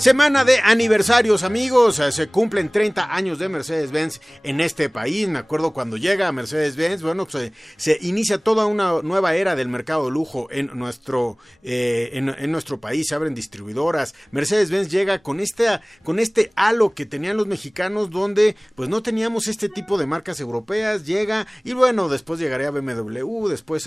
Semana de aniversarios, amigos. Eh, Se cumplen 30 años de Mercedes-Benz en este país. Me acuerdo cuando llega Mercedes-Benz, bueno, pues, se inicia toda una nueva era del mercado de lujo en nuestro, eh, en, en, nuestro país. Se abren distribuidoras. Mercedes-Benz llega con este, con este halo que tenían los mexicanos, donde pues no teníamos este tipo de marcas europeas. Llega y bueno, después llegaría BMW, después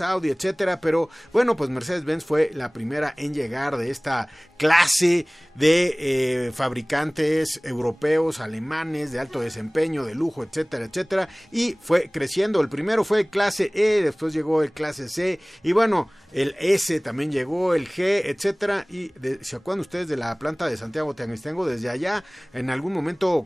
Audi, etcétera. Pero bueno, pues Mercedes-Benz fue la primera en llegar de esta clase de eh, fabricantes europeos, alemanes, de alto desempeño, de lujo, etcétera, etcétera, y fue creciendo. El primero fue clase E, después llegó el clase C, y bueno, el S también llegó, el G, etcétera, y se acuerdan ustedes de la planta de Santiago Teanguistengo, desde allá, en algún momento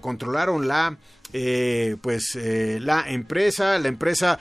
controlaron la, eh, pues, eh, la empresa, la empresa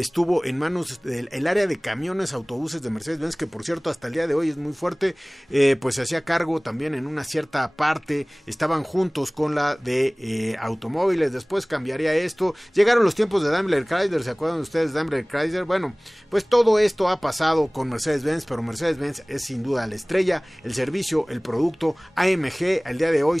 estuvo en manos del el área de camiones, autobuses de Mercedes-Benz, que por cierto hasta el día de hoy es muy fuerte, eh, pues se hacía cargo también en una cierta parte, estaban juntos con la de eh, automóviles, después cambiaría esto, llegaron los tiempos de Daimler Chrysler, ¿se acuerdan ustedes de Daimler Chrysler? Bueno, pues todo esto ha pasado con Mercedes-Benz, pero Mercedes-Benz es sin duda la estrella, el servicio, el producto, AMG, al día de hoy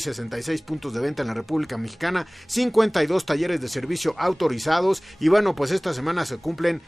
66 puntos de venta en la República Mexicana, 52 talleres de servicio autorizados y bueno, pues esta semana se cumplen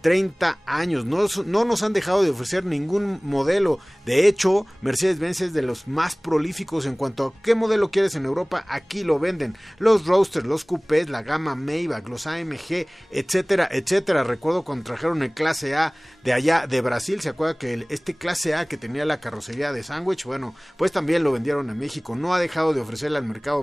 30 años. No, no, nos han dejado de ofrecer ningún modelo. De hecho, Mercedes-Benz es de los más prolíficos en cuanto a qué modelo quieres en Europa. Aquí lo venden. Los Roadsters, los Coupés, la gama Maybach, los AMG, etcétera, etcétera. Recuerdo cuando trajeron el clase A de allá de Brasil. ¿Se acuerda que el, este clase A que tenía la carrocería de sándwich? Bueno, pues también lo vendieron en México. No ha dejado de ofrecerle al mercado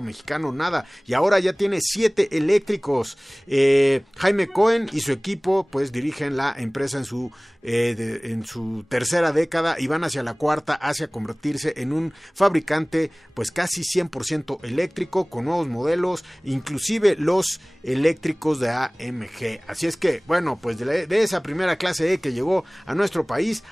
mexicano nada. Y ahora ya tiene siete eléctricos. Eh, Jaime Cohen y su equipo pues dirigen la empresa en su, eh, en su tercera década y van hacia la cuarta hacia convertirse en un fabricante pues casi 100% eléctrico con nuevos modelos, inclusive los eléctricos de AMG. Así es que, bueno, pues de esa primera clase E que llegó a nuestro país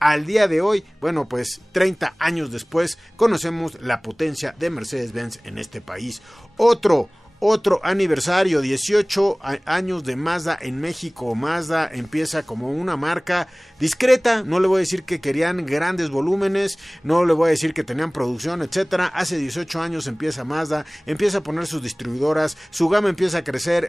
al día de hoy, bueno, pues 30 años después conocemos la potencia de Mercedes-Benz en este país. Otro otro aniversario, 18 años de Mazda en México. Mazda empieza como una marca discreta, no le voy a decir que querían grandes volúmenes, no le voy a decir que tenían producción, etcétera. Hace 18 años empieza Mazda, empieza a poner sus distribuidoras, su gama empieza a crecer,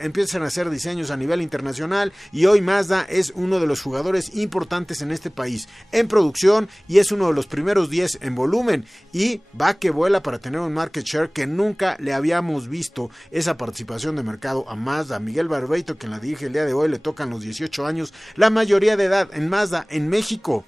empiezan a hacer diseños a nivel internacional y hoy Mazda es uno de los jugadores importantes en este país en producción y es uno de los primeros 10 en volumen y va que vuela para tener un market share que nunca le habíamos visto esa participación de mercado a Mazda. Miguel Barbeito, quien la dirige el día de hoy, le tocan los 18 años, la mayoría de edad en Mazda en México.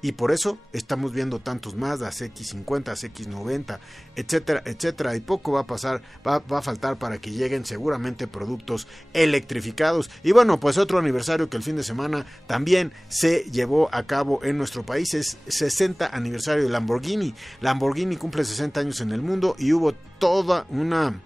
Y por eso estamos viendo tantos Mazda X50, X90, etcétera, etcétera. Y poco va a pasar, va, va, a faltar para que lleguen seguramente productos electrificados. Y bueno, pues otro aniversario que el fin de semana también se llevó a cabo en nuestro país es 60 aniversario de Lamborghini. Lamborghini cumple 60 años en el mundo y hubo toda una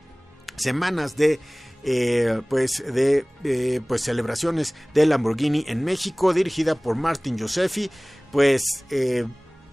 semanas de eh, pues de eh, pues celebraciones de Lamborghini en México dirigida por Martin Josefi pues eh,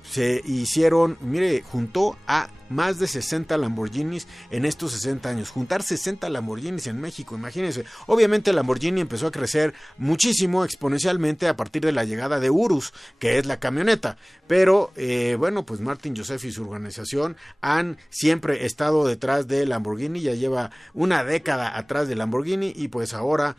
se hicieron mire juntó a más de 60 Lamborghinis en estos 60 años. Juntar 60 Lamborghinis en México, imagínense. Obviamente Lamborghini empezó a crecer muchísimo exponencialmente a partir de la llegada de Urus, que es la camioneta. Pero eh, bueno, pues Martin Joseph y su organización han siempre estado detrás de Lamborghini, ya lleva una década atrás de Lamborghini y pues ahora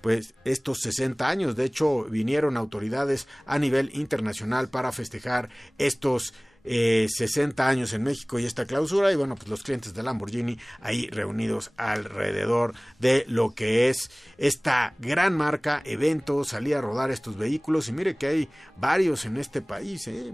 pues estos 60 años. De hecho, vinieron autoridades a nivel internacional para festejar estos eh, 60 años en México y esta clausura y bueno pues los clientes de Lamborghini ahí reunidos alrededor de lo que es esta gran marca evento salía a rodar estos vehículos y mire que hay varios en este país ¿eh?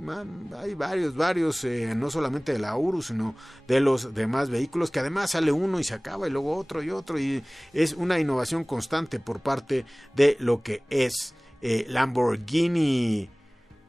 Hay varios varios eh, no solamente de la Urus sino de los demás vehículos que además sale uno y se acaba y luego otro y otro y es una innovación constante por parte de lo que es eh, Lamborghini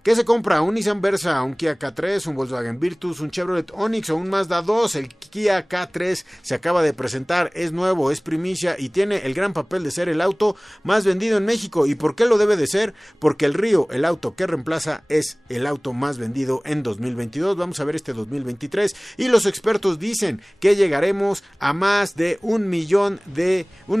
¿Qué se compra? Un Nissan Versa, un Kia K3, un Volkswagen Virtus, un Chevrolet Onix o un Mazda 2. El Kia K3 se acaba de presentar, es nuevo, es primicia y tiene el gran papel de ser el auto más vendido en México. ¿Y por qué lo debe de ser? Porque el Río, el auto que reemplaza, es el auto más vendido en 2022. Vamos a ver este 2023 y los expertos dicen que llegaremos a más de un millón de un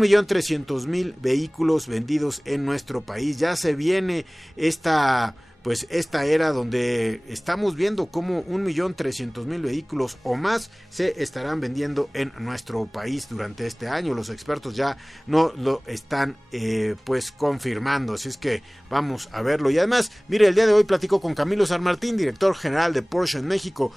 millón trescientos mil vehículos vendidos en nuestro país. Ya se viene esta pues esta era donde estamos viendo cómo un millón trescientos mil vehículos o más se estarán vendiendo en nuestro país durante este año. Los expertos ya no lo están eh, pues confirmando, así es que vamos a verlo. Y además, mire, el día de hoy platico con Camilo San Martín, director general de Porsche en México.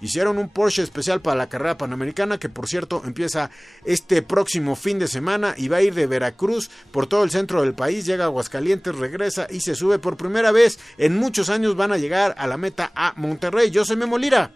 Hicieron un Porsche especial para la carrera panamericana que por cierto empieza este próximo fin de semana y va a ir de Veracruz por todo el centro del país, llega a Aguascalientes, regresa y se sube por primera vez en muchos años van a llegar a la meta a Monterrey. Yo soy Memo Lira.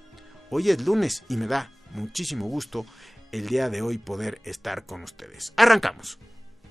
Hoy es lunes y me da muchísimo gusto el día de hoy poder estar con ustedes. Arrancamos.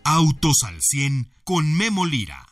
Autos al 100 con Memo Lira.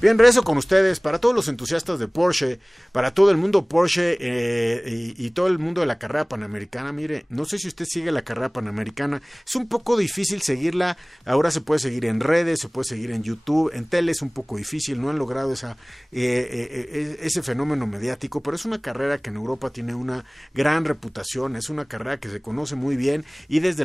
Bien, rezo con ustedes, para todos los entusiastas de Porsche, para todo el mundo Porsche eh, y, todo el mundo de la carrera panamericana. Mire, no sé si usted sigue la carrera panamericana, es un poco difícil seguirla. Ahora se puede seguir en redes, se puede seguir en YouTube, en tele es un poco difícil, no han logrado esa, eh, eh, ese fenómeno mediático, pero es una carrera que en Europa tiene una gran reputación, es una carrera que se conoce muy bien y desde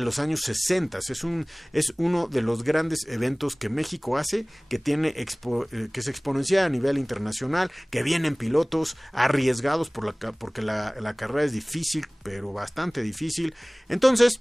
los años 60 es, un, es uno de los grandes eventos que México hace, que tiene expo, que se exponencial a nivel internacional, que vienen pilotos arriesgados por la, porque la, la carrera es difícil, pero bastante difícil. Entonces,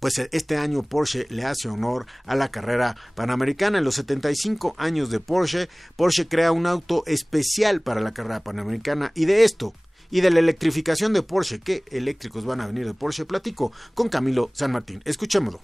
pues este año Porsche le hace honor a la carrera panamericana. En los 75 años de Porsche, Porsche crea un auto especial para la carrera panamericana y de esto y de la electrificación de Porsche, qué eléctricos van a venir de Porsche, platico con Camilo San Martín. Escuchémoslo.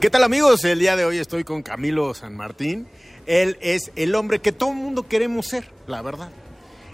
¿Qué tal amigos? El día de hoy estoy con Camilo San Martín. Él es el hombre que todo el mundo queremos ser, la verdad.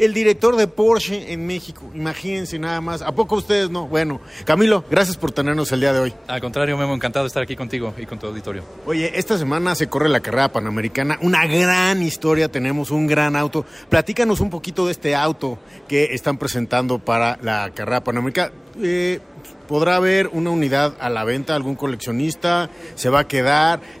El director de Porsche en México, imagínense nada más. ¿A poco ustedes no? Bueno, Camilo, gracias por tenernos el día de hoy. Al contrario, Memo, encantado de estar aquí contigo y con tu auditorio. Oye, esta semana se corre la carrera panamericana, una gran historia, tenemos un gran auto. Platícanos un poquito de este auto que están presentando para la carrera panamericana. Eh, ¿Podrá haber una unidad a la venta? ¿Algún coleccionista? ¿Se va a quedar?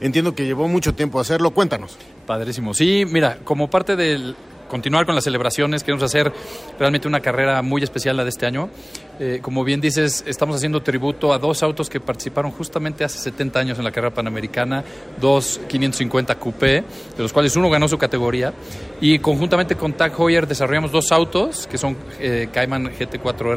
Entiendo que llevó mucho tiempo hacerlo. Cuéntanos. Padrísimo. Sí, mira, como parte del continuar con las celebraciones, queremos hacer realmente una carrera muy especial la de este año. Eh, como bien dices, estamos haciendo tributo a dos autos que participaron justamente hace 70 años en la carrera panamericana, dos 550 Coupé, de los cuales uno ganó su categoría, y conjuntamente con Tag Heuer desarrollamos dos autos que son eh, Cayman GT4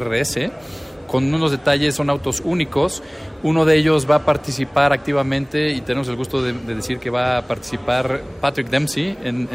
RS con unos detalles, son autos únicos. Uno de ellos va a participar activamente y tenemos el gusto de, decir que va a participar Patrick Dempsey en,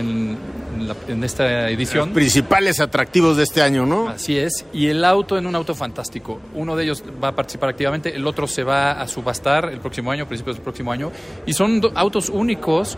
en, esta edición. Los principales atractivos de este año, ¿no? Así es. Y el auto en un auto fantástico. Uno de ellos va a participar activamente, el otro se va a subastar el próximo año, principios del próximo año. Y son autos únicos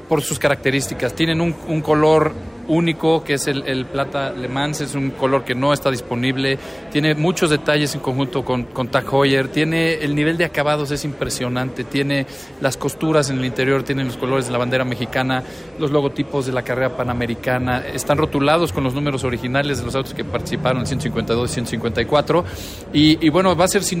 por sus características. Tienen un, un color único, que es el, plata Le Mans, es un color que no está disponible, tiene muchos detalles en conjunto con, con Tag Heuer, tiene el nivel de acabados es impresionante, tiene las costuras en el interior, tiene los colores de la bandera mexicana, los logotipos de la carrera panamericana, están rotulados con los números originales de los autos que participaron en 152 y 154, y, y bueno, va a ser sin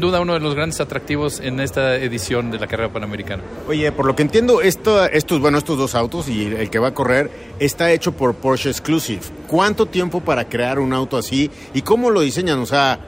duda uno de los grandes atractivos en esta edición de la carrera panamericana. Oye, por lo que entiendo, esto, estos, bueno, estos dos autos y el que va a correr está hecho por Porsche Exclusive. ¿Cuánto tiempo para crear un auto así y cómo lo diseñan? O sea,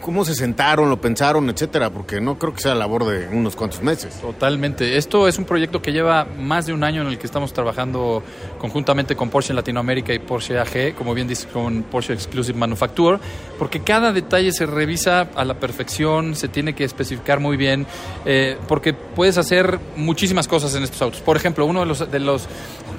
cómo se sentaron, lo pensaron, etcétera, porque no creo que sea labor de unos cuantos meses. Totalmente. Esto es un proyecto que lleva más de un año en el que estamos trabajando conjuntamente con Porsche en Latinoamérica y Porsche AG, como bien dice, con Porsche Exclusive Manufacture, porque cada detalle se revisa a la perfección, se tiene que especificar muy bien, eh, porque puedes hacer muchísimas cosas en estos autos. Por ejemplo, uno de los de los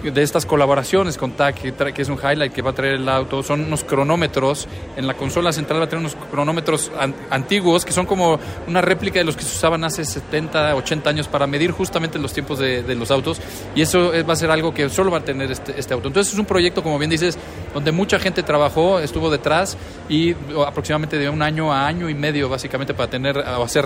de estas colaboraciones con TAC, que, es un highlight que va a traer el auto, son unos cronómetros. En la consola central va a tener unos cronómetros antiguos que son como una réplica de los que se usaban hace 70, 80 años para medir justamente los tiempos de, los autos y eso va a ser algo que solo va a tener este, este auto. Entonces es un proyecto, como bien dices, donde mucha gente trabajó, estuvo detrás y aproximadamente de un año a año y medio básicamente para tener o hacer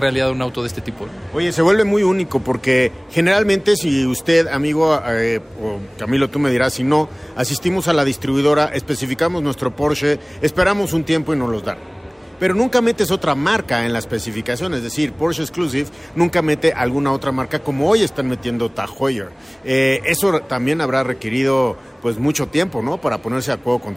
realidad un auto de este tipo. Oye, se vuelve muy único porque generalmente si usted, amigo, eh, o Camilo, tú me dirás, si no, asistimos a la distribuidora, especificamos nuestro Porsche, esperamos un tiempo y nos los dan pero nunca metes otra marca en la especificación, es decir, Porsche Exclusive nunca mete alguna otra marca como hoy están metiendo Tag Heuer. Eh, eso también habrá requerido pues mucho tiempo, ¿no? Para ponerse de acuerdo con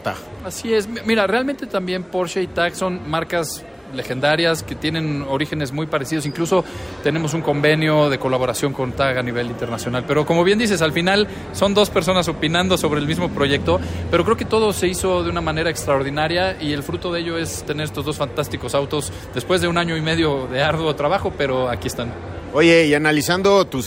Tag. Así es. Mira, realmente también Porsche y Tag son marcas legendarias que tienen orígenes muy parecidos. Incluso tenemos un convenio de colaboración con TAG a nivel internacional. Pero como bien dices, al final son dos personas opinando sobre el mismo proyecto, pero creo que todo se hizo de una manera extraordinaria y el fruto de ello es tener estos dos fantásticos autos después de un año y medio de arduo trabajo, pero aquí están. Oye, y analizando tus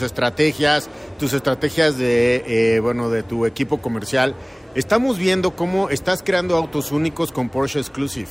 estrategias, tus estrategias de, eh, bueno, de tu equipo comercial, estamos viendo cómo estás creando autos únicos con Porsche Exclusive.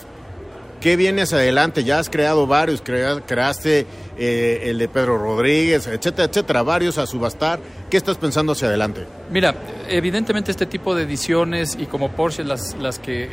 ¿Qué viene hacia adelante? Ya has creado varios, creaste eh, el de Pedro Rodríguez, etcétera, etcétera, varios a subastar. ¿Qué estás pensando hacia adelante? Mira, evidentemente este tipo de ediciones y como Porsche las, las que eh,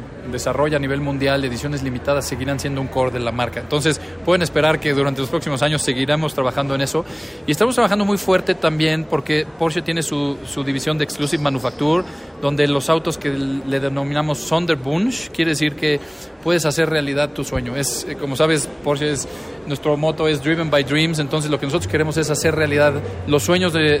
desarrolla a nivel mundial, ediciones limitadas, seguirán siendo un core de la marca. Entonces pueden esperar que durante los próximos años seguiremos trabajando en eso. Y estamos trabajando muy fuerte también porque Porsche tiene su, división de Exclusive Manufacture, donde los autos que le denominamos Sonderbunsch, quiere decir que puedes hacer realidad tu sueño. Es, eh, como sabes, Porsche es, nuestro moto es Driven by Dreams, entonces lo que nosotros queremos es hacer realidad los sueños de,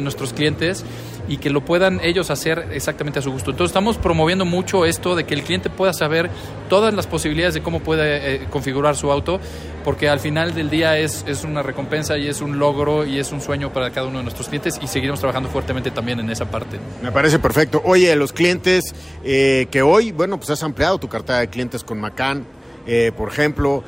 nuestros clientes y que lo puedan ellos hacer exactamente a su gusto. Entonces estamos promoviendo mucho esto de que el cliente pueda saber todas las posibilidades de cómo puede eh, configurar su auto, porque al final del día es, es una recompensa y es un logro y es un sueño para cada uno de nuestros clientes y seguiremos trabajando fuertemente también en esa parte. Me parece perfecto. Oye, los clientes eh, que hoy, bueno, pues has ampliado tu cartera de clientes con Macan, eh, por ejemplo,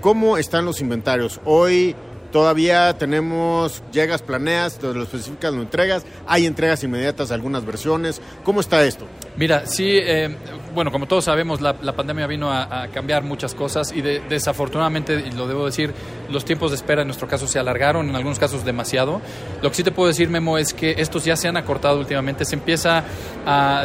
¿Cómo están los inventarios? Hoy todavía tenemos, llegas, planeas, lo especificas, lo entregas, hay entregas inmediatas de algunas versiones. ¿Cómo está esto? Mira, sí, eh, bueno, como todos sabemos, la, pandemia vino a, cambiar muchas cosas y desafortunadamente, y lo debo decir, los tiempos de espera en nuestro caso se alargaron, en algunos casos demasiado. Lo que sí te puedo decir, Memo, es que estos ya se han acortado últimamente, se empieza a,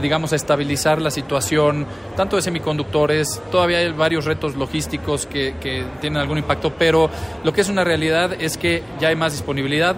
digamos, a estabilizar la situación, tanto de semiconductores, todavía hay varios retos logísticos que, que tienen algún impacto, pero lo que es una realidad es que ya hay más disponibilidad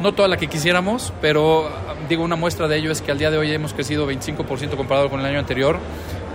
no toda la que quisiéramos, pero digo, una muestra de ello es que al día de hoy hemos crecido 25% comparado con el año anterior.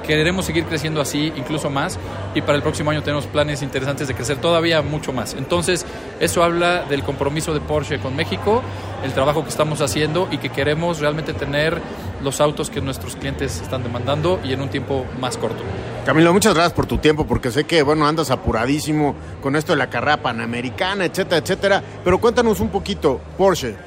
Queremos seguir creciendo así, incluso más, y para el próximo año tenemos planes interesantes de crecer todavía mucho más. Entonces, eso habla del compromiso de Porsche con México, el trabajo que estamos haciendo y que queremos realmente tener los autos que nuestros clientes están demandando y en un tiempo más corto. Camilo, muchas gracias por tu tiempo, porque sé que, bueno, andas apuradísimo con esto de la carrera panamericana, etcétera, etcétera. Pero cuéntanos un poquito, Porsche,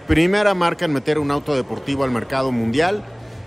primera marca en meter un auto deportivo al mercado mundial,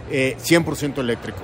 100% eh, eléctrico.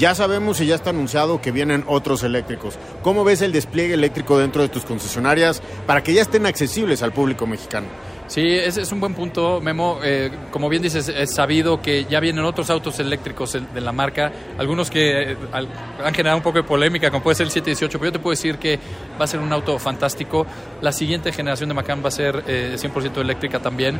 Ya sabemos y ya está anunciado que vienen otros eléctricos. ¿Cómo ves el despliegue eléctrico dentro de tus concesionarias para que ya estén accesibles al público mexicano? Sí, ese es un buen punto, Memo. Eh, como bien dices, es sabido que ya vienen otros autos eléctricos de la marca, algunos que eh, han generado un poco de polémica, como puede ser el 718, pero yo te puedo decir que va a ser un auto fantástico. La siguiente generación de Macan va a ser 100% eh, eléctrica también.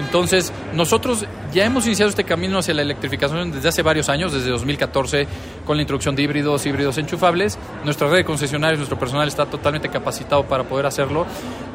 Entonces, nosotros ya hemos iniciado este camino hacia la electrificación desde hace varios años, desde 2014, con la introducción de híbridos, híbridos enchufables. Nuestra red de concesionarios, nuestro personal está totalmente capacitado para poder hacerlo.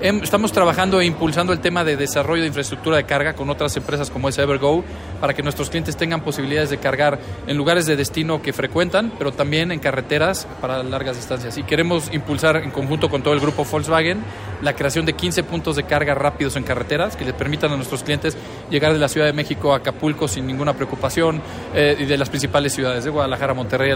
Estamos trabajando e impulsando el tema de desarrollo de infraestructura de carga con otras empresas como es Evergo para que nuestros clientes tengan posibilidades de cargar en lugares de destino que frecuentan, pero también en carreteras para largas distancias. Y queremos impulsar en conjunto con todo el grupo Volkswagen la creación de 15 puntos de carga rápidos en carreteras que le permitan a nuestros clientes llegar de la Ciudad de México a Acapulco sin ninguna preocupación eh, y de las principales ciudades de Guadalajara, Monterrey, a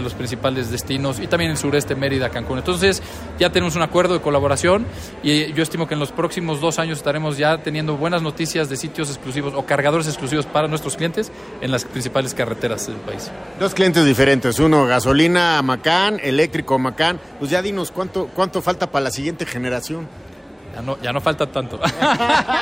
los principales destinos y también el sureste, Mérida, Cancún. Entonces ya tenemos un acuerdo de colaboración y yo estimo que en los próximos dos años estaremos ya teniendo buenas noticias de sitios exclusivos o cargadores exclusivos para nuestros clientes en las principales carreteras del país. Dos clientes diferentes, uno gasolina Macán, eléctrico Macán. Pues ya dinos cuánto, cuánto falta para la siguiente generación. Ya no, ya no falta tanto.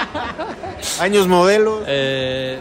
¿Años modelos? Eh,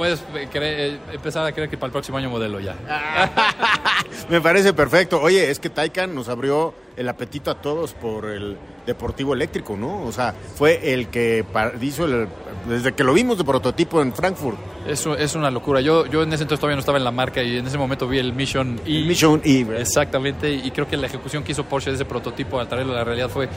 puedes eh, empezar a creer que para el próximo año modelo ya. Me parece perfecto. Oye, es que Taycan nos abrió el apetito a todos por el deportivo eléctrico, ¿no? O sea, fue el que hizo el, desde que lo vimos de prototipo en Frankfurt. Eso es una locura. Yo, yo en ese entonces todavía no estaba en la marca y en ese momento vi el Mission E. Mission E. Exactamente, y creo que la ejecución que hizo Porsche de ese prototipo al traerlo a la realidad fue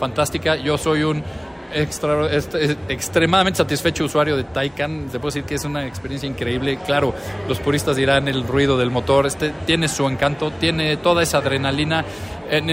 fantástica. Yo soy un extra, extremadamente satisfecho usuario de Taycan. Se puede decir que es una experiencia increíble. Claro, los puristas dirán el ruido del motor. Este tiene su encanto, tiene toda esa adrenalina.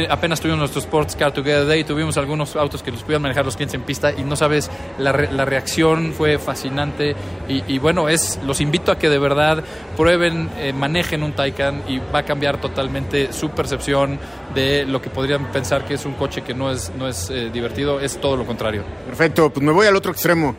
Apenas tuvimos nuestro Sports Car Together Day, tuvimos algunos autos que los pudieron manejar los clientes en pista y no sabes, la, la reacción fue fascinante y, bueno, es los invito a que de verdad prueben, eh, manejen un Taycan y va a cambiar totalmente su percepción de lo que podrían pensar que es un coche que no es, no es eh, divertido, es todo lo contrario. Perfecto, pues me voy al otro extremo.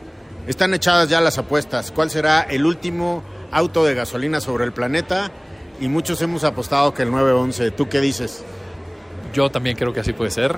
Están echadas ya las apuestas. ¿Cuál será el último auto de gasolina sobre el planeta? Y muchos hemos apostado que el 911. ¿Tú qué dices? Yo también creo que así puede ser.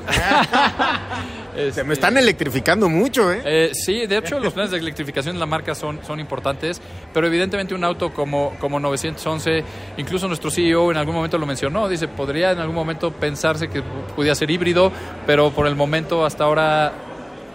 Se me están electrificando mucho, ¿eh? ¿eh? Sí, de hecho los planes de electrificación de la marca son, son importantes, pero evidentemente un auto como, como 911, incluso nuestro CEO en algún momento lo mencionó, dice, podría en algún momento pensarse que pudiera ser híbrido, pero por el momento hasta ahora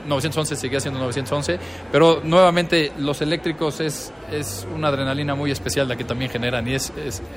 911 sigue siendo 911, pero nuevamente los eléctricos es, es una adrenalina muy especial la que también generan y es,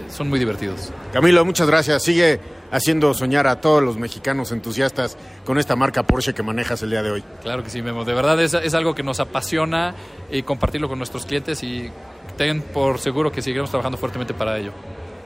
son muy divertidos. Camilo, muchas gracias. Sigue haciendo soñar a todos los mexicanos entusiastas con esta marca Porsche que manejas el día de hoy. Claro que sí, Memo. De verdad es, es algo que nos apasiona y compartirlo con nuestros clientes y ten por seguro que seguiremos trabajando fuertemente para ello.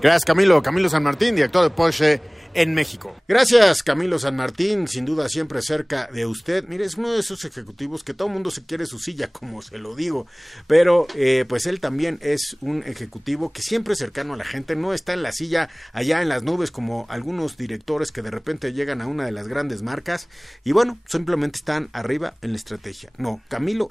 Gracias, Camilo. Camilo San Martín, director de Porsche en México. Gracias, Camilo San Martín, sin duda siempre cerca de usted. Mire, es uno de esos ejecutivos que todo el mundo se quiere su silla, como se lo digo, pero eh, pues él también es un ejecutivo que siempre es cercano a la gente, no está en la silla allá en las nubes como algunos directores que de repente llegan a una de las grandes marcas y bueno, simplemente están arriba en la estrategia. No, Camilo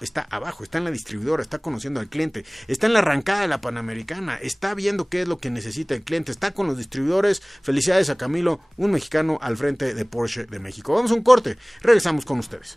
está abajo, está en la distribuidora, está conociendo al cliente, está en la arrancada de la Panamericana, está viendo qué es lo que necesita el cliente, está con los distribuidores. Felicidades a Camilo un mexicano al frente de Porsche de México. Vamos a un corte, regresamos con ustedes.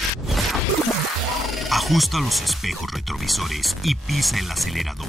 Ajusta los espejos retrovisores y pisa el acelerador.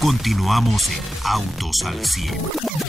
Continuamos en Autos al 100.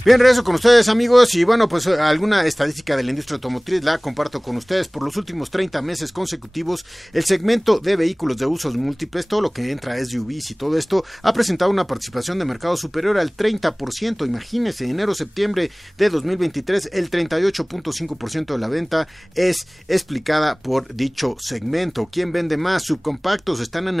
Bien, regreso con ustedes amigos y bueno, pues alguna estadística de la industria automotriz la comparto con ustedes. Por los últimos 30 meses consecutivos, el segmento de vehículos de usos múltiples, todo lo que entra SUVs y todo esto, ha presentado una participación de mercado superior al 30%. Imagínense, enero-septiembre de 2023, el 38.5% de la venta es explicada por dicho segmento. ¿Quién vende más? Subcompactos están en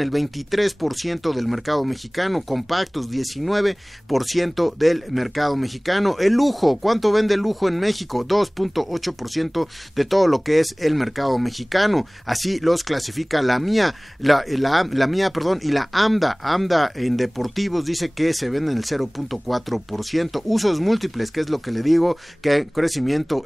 el 23% del mercado mexicano, compactos 19% del mercado mexicano el lujo, ¿cuánto vende el lujo en México? 2.8% de todo lo que es el mercado mexicano. Así los clasifica la mía, la, la, mía, perdón, y la AMDA. AMDA en deportivos dice que se vende el 0.4%. Usos múltiples, que es lo que le digo, que crecimiento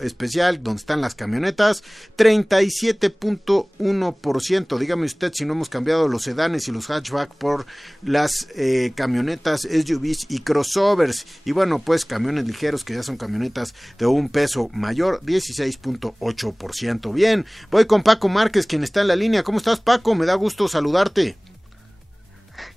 especial, donde están las camionetas, 37.1%. Dígame usted si no hemos cambiado los sedanes y los hatchback por las eh, camionetas, SUVs y crossovers. Y bueno, pues camionetas ligeros, que ya son camionetas de un peso mayor, 16.8%. Bien, voy con Paco Márquez, quien está en la línea. ¿Cómo estás, Paco? Me da gusto saludarte.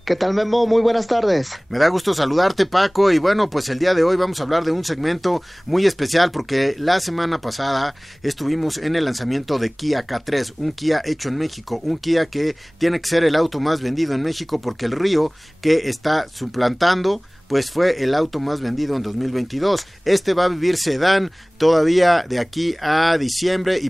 ¿Qué tal, Memo? Muy buenas tardes. Me da gusto saludarte, Paco. Y bueno, pues el día de hoy vamos a hablar de un segmento muy especial porque la semana pasada estuvimos en el lanzamiento de Kia K3, un Kia hecho en México, un Kia que tiene que ser el auto más vendido en México porque el Río que está suplantando pues fue el auto más vendido en 2022. Este va a vivir sedán todavía de aquí a diciembre y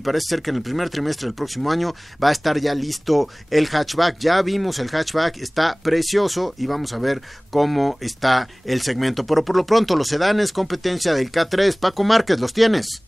parece ser que en el primer trimestre del próximo año va a estar ya listo el hatchback. Ya vimos el hatchback, está precioso y vamos a ver cómo está el segmento. Pero por lo pronto los sedanes, competencia del K3. Paco Márquez, ¿los tienes?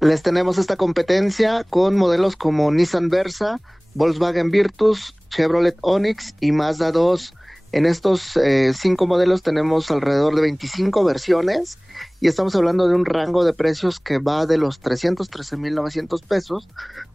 Les tenemos esta competencia con modelos como Nissan Versa, Volkswagen Virtus, Chevrolet Onix y Mazda 2. En estos eh, cinco modelos tenemos alrededor de 25 versiones y estamos hablando de un rango de precios que va de los 313.900 pesos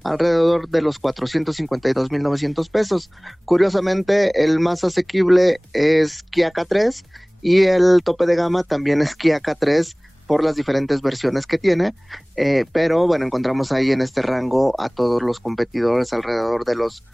alrededor de los 452.900 pesos. Curiosamente, el más asequible es Kia K3 y el tope de gama también es Kia K3 por las diferentes versiones que tiene, eh, pero bueno, encontramos ahí en este rango a todos los competidores alrededor de los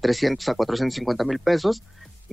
300 a 450 mil pesos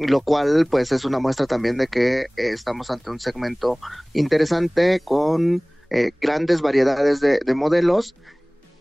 lo cual pues es una muestra también de que estamos ante un segmento interesante con grandes variedades de, de modelos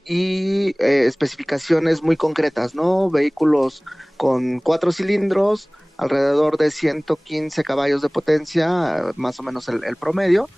y eh, especificaciones muy concretas, ¿no? Vehículos con cuatro cilindros, alrededor de 115 caballos de potencia, más o menos el promedio,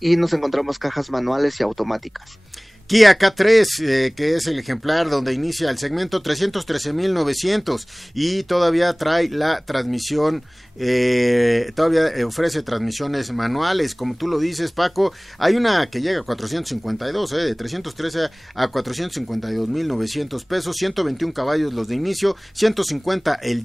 y nos encontramos cajas manuales y automáticas. Kia K3, eh, que es el ejemplar donde inicia el segmento 313.900 y todavía trae la transmisión, eh, todavía ofrece transmisiones manuales, como tú lo dices Paco, hay una que llega a 452, eh, de 313 a 452.900 pesos, 121 caballos los de inicio, 150 el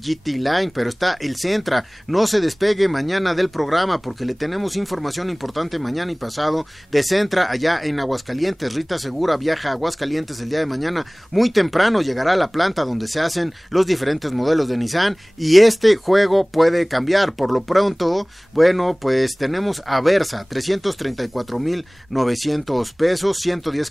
GT Line, pero está el Centra, no se despegue mañana del programa porque le tenemos información importante mañana y pasado de Centra allá en Aguascalientes, Rita Viaja a Aguascalientes el día de mañana. Muy temprano llegará a la planta donde se hacen los diferentes modelos de Nissan y este juego puede cambiar. Por lo pronto, bueno, pues tenemos a Versa, 334.900 pesos, 110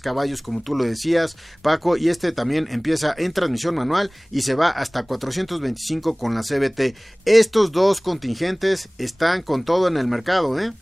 caballos como tú lo decías, Paco, y este también empieza en transmisión manual y se va hasta 425 con la CBT. Estos dos contingentes están con todo en el mercado, ¿eh?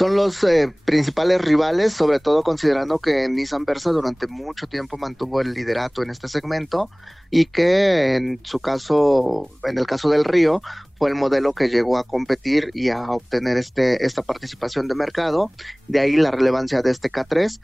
Son los eh, principales rivales, sobre todo considerando que Nissan Versa durante mucho tiempo mantuvo el liderato en este segmento y que en su caso, en el caso del Río, fue el modelo que llegó a competir y a obtener este, esta participación de mercado. De ahí la relevancia de este K3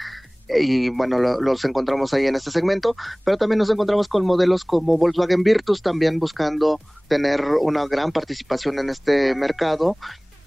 y bueno, los encontramos ahí en este segmento, pero también nos encontramos con modelos como Volkswagen Virtus también buscando tener una gran participación en este mercado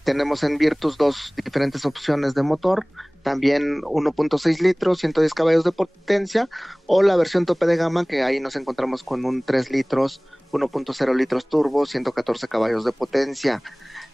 tenemos en Virtus dos diferentes opciones de motor, también 1.6 litros, 110 caballos de potencia, o la versión tope de gama, que ahí nos encontramos con un 3 litros, 1.0 litros turbo, 114 caballos de potencia.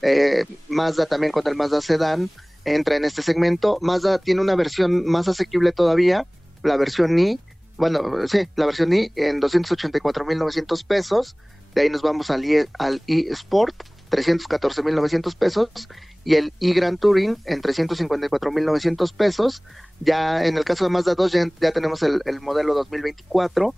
Eh, Mazda también con el Mazda Sedan entra en este segmento. Mazda tiene una versión más asequible todavía, la versión i, bueno, sí, la versión i en 284.900 pesos. De ahí nos vamos al al i Sport 314.900 pesos y el e-Grand Touring en 354.900 pesos. Ya en el caso de Mazda 2 ya, tenemos el, el, modelo 2024,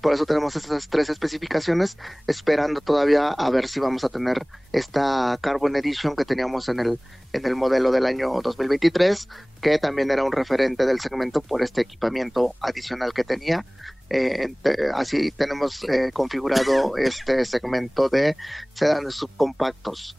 por eso tenemos estas tres especificaciones, esperando todavía a ver si vamos a tener esta Carbon Edition que teníamos en el, en el modelo del año 2023, que también era un referente del segmento por este equipamiento adicional que tenía. Eh, así tenemos eh, configurado este segmento de sedanes subcompactos.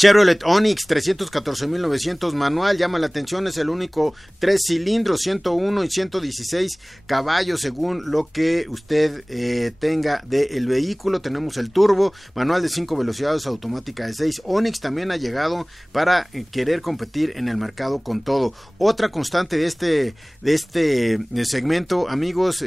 Chevrolet Onix 314.900 manual, llama la atención, es el único tres cilindros, 101 y 116 caballos según lo que usted eh, tenga del vehículo. Tenemos el turbo, manual de 5 velocidades, automática de 6. Onix también ha llegado para eh, querer competir en el mercado con todo. Otra constante de este, de este eh, segmento, amigos,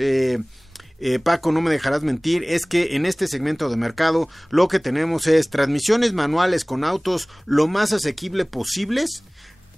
eh, Paco, no me dejarás mentir, es que en este segmento de mercado lo que tenemos es transmisiones manuales con autos lo más asequible posibles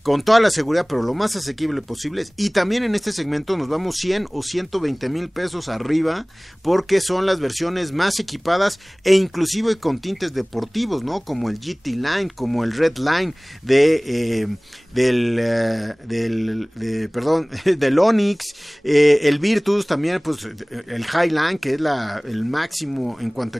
con toda la seguridad, pero lo más asequible posible. Y también en este segmento nos vamos 100 o 120 mil pesos arriba, porque son las versiones más equipadas e inclusive con tintes deportivos, ¿no? Como el GT Line, como el Red Line de eh, del, eh, del perdón, del Onix, eh, el Virtus también, pues el Highline, que es la, el máximo en cuanto a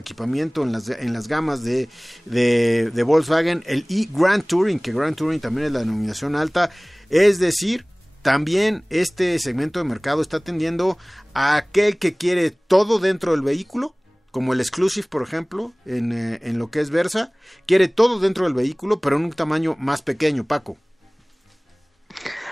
equipamiento en las, en las gamas de, de, de Volkswagen, el e Grand Touring, que Grand Touring también es la denominación alta. Es decir, también este segmento de mercado está atendiendo a aquel que quiere todo dentro del vehículo, como el Exclusive, por ejemplo, en, eh, en lo que es Versa, quiere todo dentro del vehículo, pero en un tamaño más pequeño, Paco.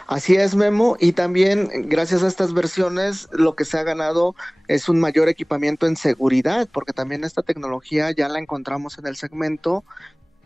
Así es, Memo, y también gracias a estas versiones lo que se ha ganado es un mayor equipamiento en seguridad, porque también esta tecnología ya la encontramos en el segmento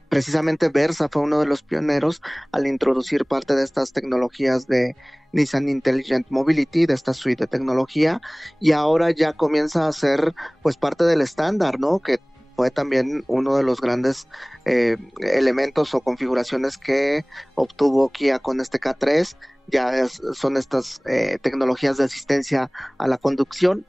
precisamente Versa fue uno de los pioneros al introducir parte de estas tecnologías de Nissan Intelligent Mobility, de esta suite de tecnología, y ahora ya comienza a ser pues parte del estándar, ¿no? Que fue también uno de los grandes eh, elementos o configuraciones que obtuvo Kia con este K3 ya son estas eh, tecnologías de asistencia a la conducción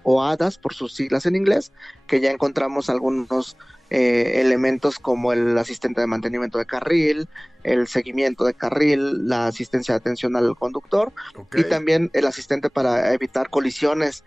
o ADAS por sus siglas en inglés, que ya encontramos algunos eh, elementos como el asistente de mantenimiento de carril, el seguimiento de carril, la asistencia de atención al conductor y también el asistente para evitar colisiones.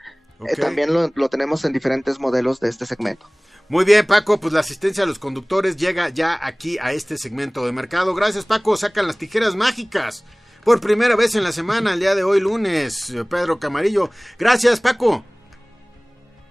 Eh, también lo, lo tenemos en diferentes modelos de este segmento. Muy bien, Paco, pues la asistencia a los conductores llega ya aquí a este segmento de mercado. Gracias, Paco. Sacan las tijeras mágicas. Por primera vez en la semana, el día de hoy, lunes, Pedro Camarillo. Gracias, Paco.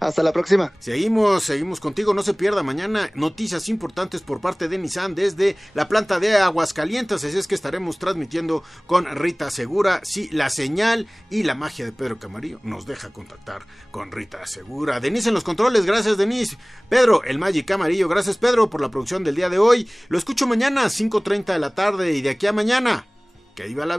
Hasta la próxima. Seguimos, seguimos contigo. No se pierda mañana noticias importantes por parte de Nissan desde la planta de Aguascalientes. Así es que estaremos transmitiendo con Rita Segura. Si la señal y la magia de Pedro Camarillo nos deja contactar con Rita Segura. Denise en los controles. Gracias, Denise. Pedro, el Magic Camarillo. Gracias, Pedro, por la producción del día de hoy. Lo escucho mañana a 5.30 de la tarde y de aquí a mañana. Que viva la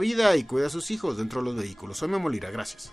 vida y cuida a sus hijos dentro de los vehículos. Soy Memolira. Gracias.